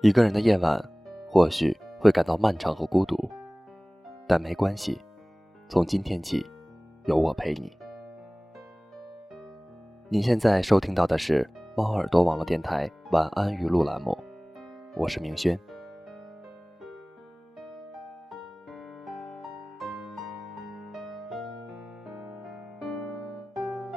一个人的夜晚，或许会感到漫长和孤独，但没关系，从今天起，有我陪你。你现在收听到的是猫耳朵网络电台晚安语录栏目，我是明轩。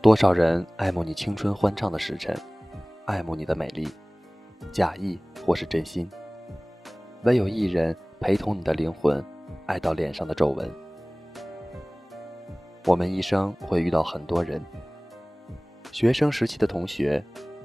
多少人爱慕你青春欢畅的时辰，爱慕你的美丽，假意或是真心。唯有一人陪同你的灵魂，爱到脸上的皱纹。我们一生会遇到很多人：学生时期的同学，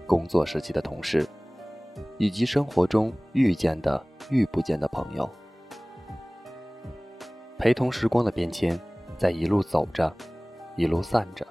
工作时期的同事，以及生活中遇见的、遇不见的朋友。陪同时光的变迁，在一路走着，一路散着。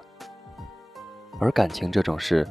而感情这种事，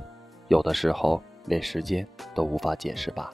有的时候连时间都无法解释吧。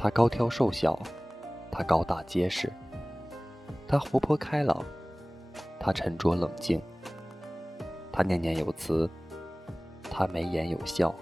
他高挑瘦小，他高大结实，他活泼开朗，他沉着冷静，他念念有词，他眉眼有笑。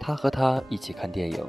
他和他一起看电影，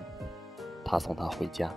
他送他回家，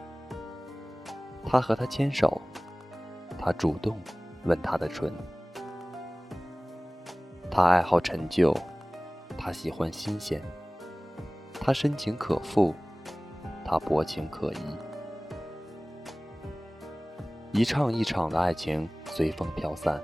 他和他牵手，他主动吻他的唇。他爱好陈旧，他喜欢新鲜，他深情可复。他薄情可依，一唱一场的爱情随风飘散，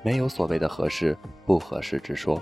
没有所谓的合适不合适之说，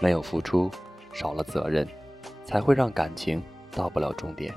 没有付出，少了责任，才会让感情到不了终点。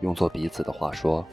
用作彼此的话说：“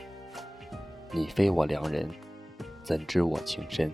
你非我良人，怎知我情深？”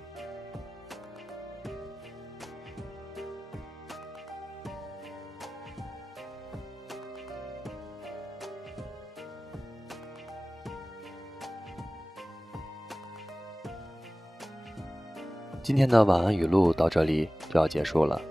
今天的晚安语录到这里就要结束了，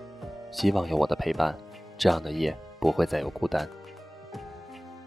希望有我的陪伴，这样的夜不会再有孤单。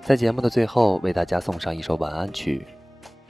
在节目的最后，为大家送上一首晚安曲，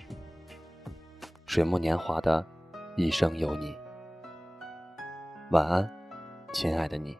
《水木年华的一生有你》。晚安，亲爱的你。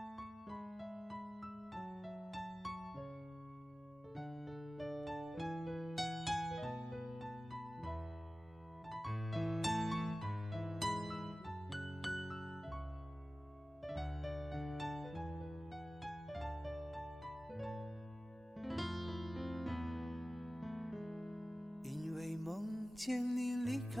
见你离开，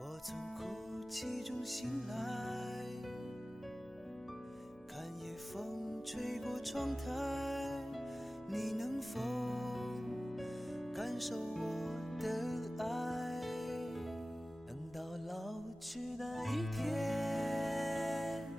我从哭泣中醒来，看夜风吹过窗台，你能否感受我的爱？等到老去那一天，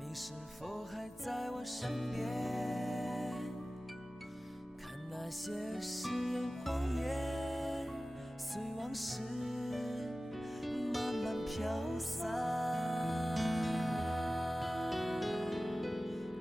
你是否还在我身边？看那些誓言。随往事慢慢飘散，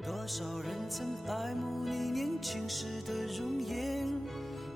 多少人曾爱慕你年轻时的容颜，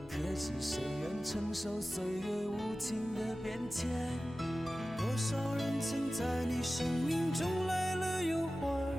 可是谁愿承受岁月无情的变迁？多少人曾在你生命中来了又还，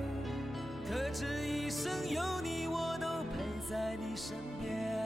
可知一生有你，我都陪在你身边。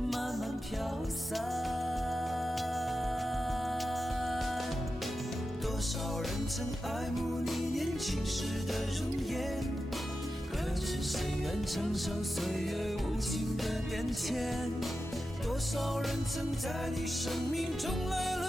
慢慢飘散。多少人曾爱慕你年轻时的容颜，可知谁愿承受岁月无情的变迁？多少人曾在你生命中来了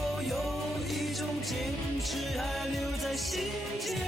否有一种坚持还留在心间？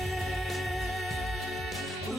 哦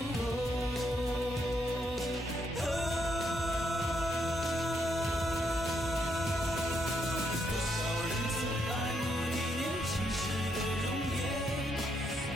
多少人曾爱慕你年轻时的容颜，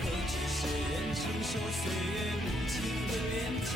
可知谁愿承受岁月无情的变迁？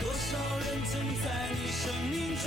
多少人曾在你生命中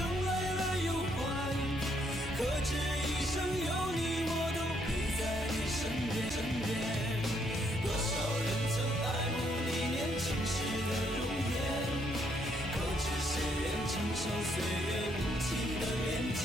岁月无情的变迁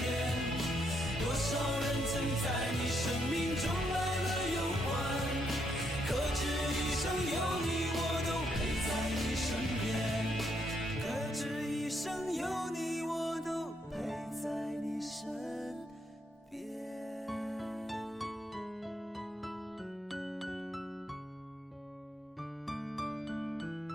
多少人曾在你生命中来了又还可知一生有你我都陪在你身边。可知一生有